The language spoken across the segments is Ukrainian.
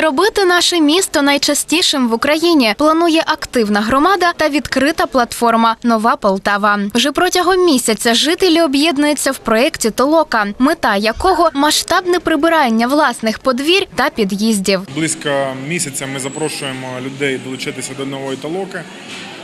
Зробити наше місто найчастішим в Україні планує активна громада та відкрита платформа Нова Полтава. Вже протягом місяця жителі об'єднуються в проєкті Толока, мета якого масштабне прибирання власних подвір'я та під'їздів. Близько місяця ми запрошуємо людей долучитися до нової толоки.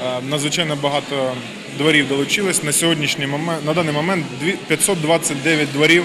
Е, Надзвичайно багато дворів долучилось. На сьогоднішній момент, на даний момент дві- 529 дворів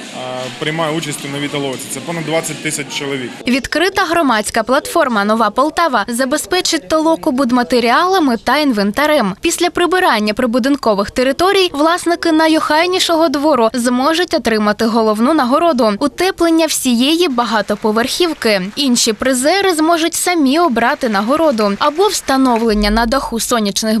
приймає участь у новій толоці. Це понад 20 тисяч чоловік. Відкрита громадська платформа Нова Полтава забезпечить толоку будматеріалами та інвентарем. Після прибирання прибудинкових територій власники найохайнішого двору зможуть отримати головну нагороду утеплення всієї багатоповерхівки. Інші призери зможуть самі обрати нагороду або встановлення на даху сонячних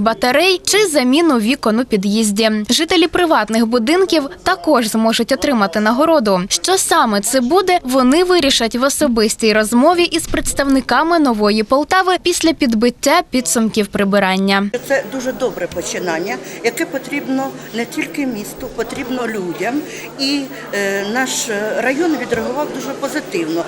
батарей чи заміну вікон у під'їзді. Жителі приватних будинків також зможуть отримати нагороду. Що саме це буде, вони вирішать в особистій розмові із представниками нової Полтави після підбиття підсумків прибирання. Це дуже добре починання, яке потрібно не тільки місту, потрібно людям. І е, наш район відреагував дуже позитивно.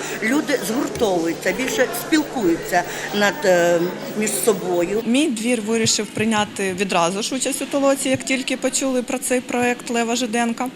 Люди згуртовуються, більше спілкуються над е, між собою. Мій двір вирішив прийняти відразу ж участь у толоці, як тільки почули про цей проект Лева Жиденка.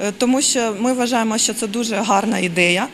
Е, Тому що ми вважаємо, що це дуже гарна ідея.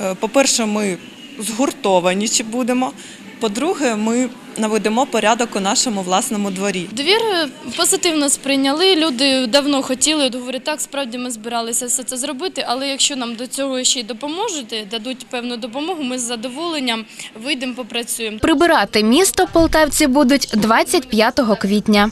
Е, По-перше, ми згуртовані чи будемо. По-друге, ми наведемо порядок у нашому власному дворі. Двір е, позитивно сприйняли. Люди давно хотіли. От говорять, так справді ми збиралися все це зробити, але якщо нам до цього ще й допоможуть, дадуть певну допомогу, ми з задоволенням вийдемо, попрацюємо. Прибирати місто полтавці будуть 25 квітня.